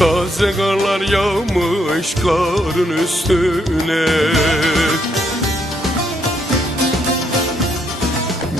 Taze karlar yağmış karın üstüne.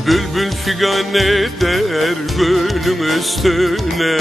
Bülbül figan eder gülün üstüne.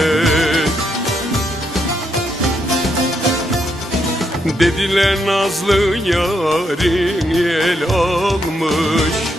Dediler nazlı yarin el almış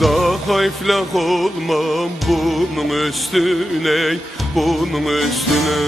Daha iflah olmam bunun üstüne Bunun üstüne.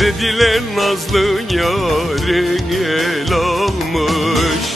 Dediler nazlı yarin el almış.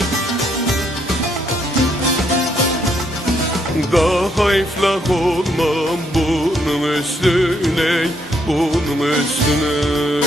Daha iflah olmam bunun üstüne Bunun üstüne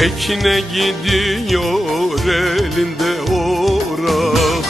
Ekine gidiyor elinde orak.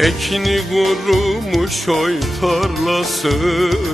Ekini kurumuş oy tarlası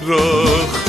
rak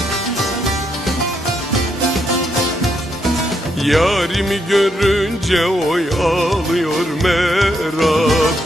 Yarimi görünce oy ağlıyor merak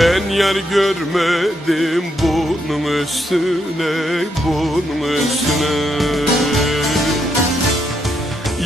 Ben yar görmedim bunun üstüne, bunun üstüne.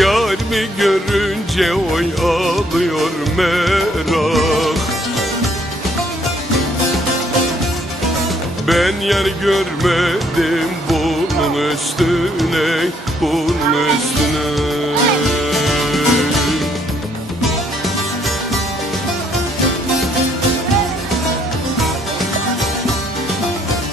Yar mi görünce oy ağlıyor merak. Ben yar görmedim bunun üstüne, bunun üstüne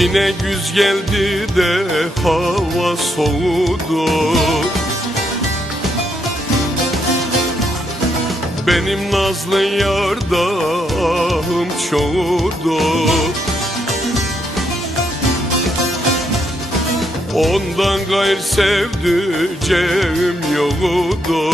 Yine güz geldi de hava soğudu. Benim nazlı yarda ahım çoğudu. Ondan gayr sevdiceğim yoktu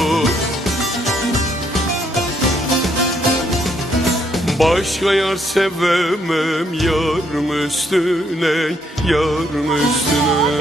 Başka yar sevemem yarın üstüne, yarın üstüne.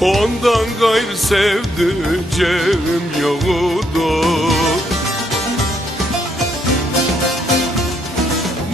Ondan gayrı sevdiceğim yoktu.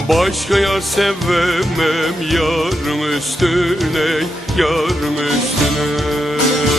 Başka yar sevemem yarın üstüne, yarın üstüne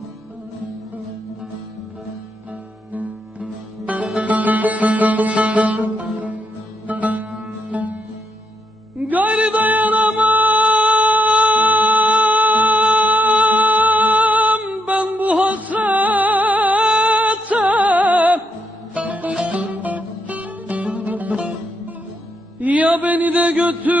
götür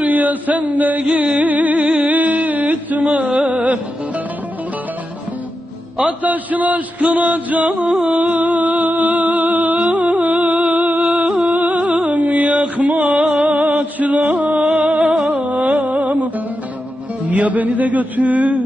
ya sen de gitme. Ataşın aşkına canım yakma çırağımı. Ya beni de götür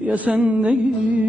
ya sen de gitme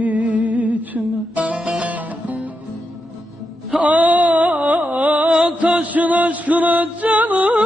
Ataşın aşkına canım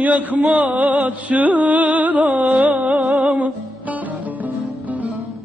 yakma çırağımı.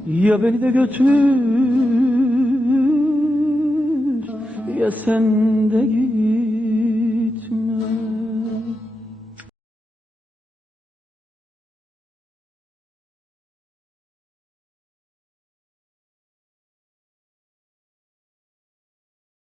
Ya beni de götür ya sen de git